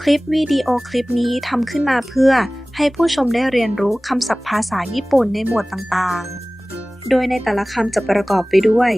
คลิปวิดีโอคลิปนี้ทำขึ้นมาเพื่อให้ผู้ชมได้เรียนรู้คำศัพท์ภาษาญี่ปุ่นในหมวดต่างๆ โดยในแต่ละคำจะประกอบไปด้วย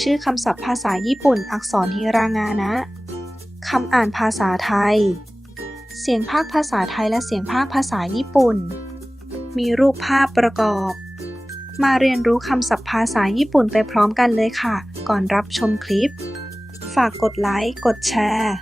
ชื่อคำศัพท์ภาษาญี่ปุ่น อักษรฮิรางานะคำอ่านภาษาไทย เสียงภาคภาษาไทยและเสียงภาคภาษาญี่ปุ่น มีรูปภาพประกอบ มาเรียนรู้คำศัพท์ภาษาญี่ปุ่นไปพร้อมกันเลยค่ะ ก่อนรับชมคลิป ฝากกดไลค์ กดแชร์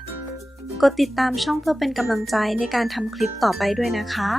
กดติดตามช่องเพื่อเป็นกำลังใจในการทำคลิปต่อไปด้วยนะคะ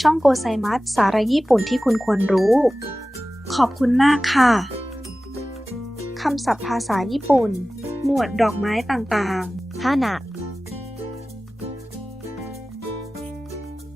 ช่องโกไซมัสสาระญี่ปุ่นที่คุณควรรู้ ขอบคุณมากค่ะคำศัพท์ภาษาญี่ปุ่น หมวดดอกไม้ต่างๆฮานะ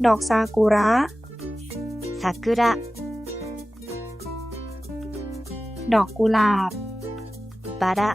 ดอกซากุระซากุระดอกกุหลาบบาระ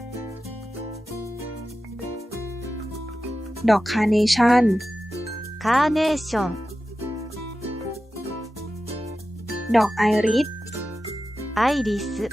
ดอกคาร์เนชั่น カーネーション ดอกไอริส アイリス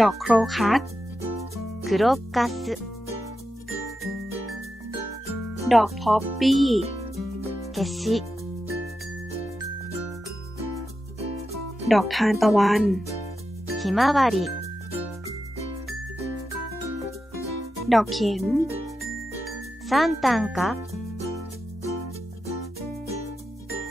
ดอกโครคัส クロッカス ดอกพอปปี้ ケシ ดอกทานตะวัน ひまわり ดอกเข็มซานตังกะ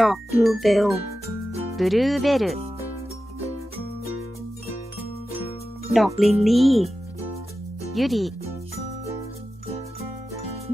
ดอกบลูเบลบลูเบลดอกลิลลี่ยูริ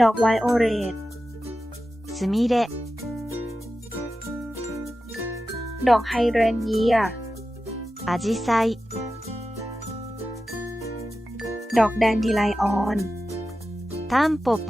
ดอกไวโอเลตสมิเรดอกไฮเดรนเยียอาจิไซ ดอกแดนดิไลออน タンポポ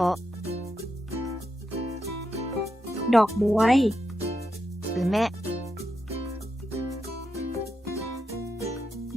ดอกบวย 梅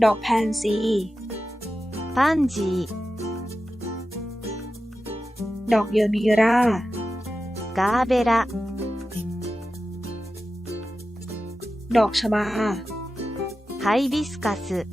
ดอกแพนซี パンジー ดอกเยอมิรา ガーベラ ดอกชบา ハイビスカス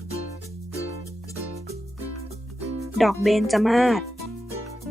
ดอกเบญจมาศ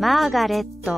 มาร์กาเรตต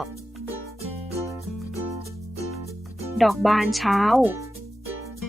ดอกบานเช้า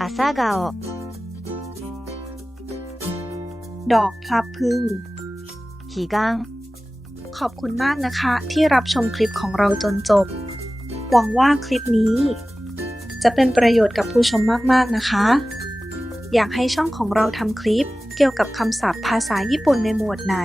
อาซากาโอดอกพลับพึ่งขีกังขอบคุณมากนะคะที่รับชมคลิปของเราจนจบ หวังว่าคลิปนี้ จะเป็นประโยชน์กับผู้ชมมาก ๆ นะคะ อยากให้ช่องของเราทำคลิป เกี่ยวกับคำศัพท์ภาษาญี่ปุ่นในหมวดไหน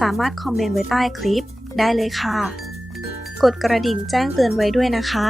สามารถคอมเมนต์ไว้ใต้คลิปได้เลยค่ะ กดกระดิ่งแจ้งเตือนไว้ด้วยนะคะ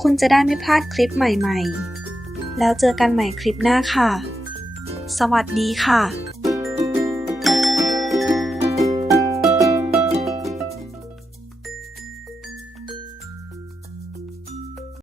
คุณจะได้ไม่พลาดคลิปใหม่ๆ แล้วเจอกันใหม่คลิปหน้าค่ะ สวัสดีค่ะ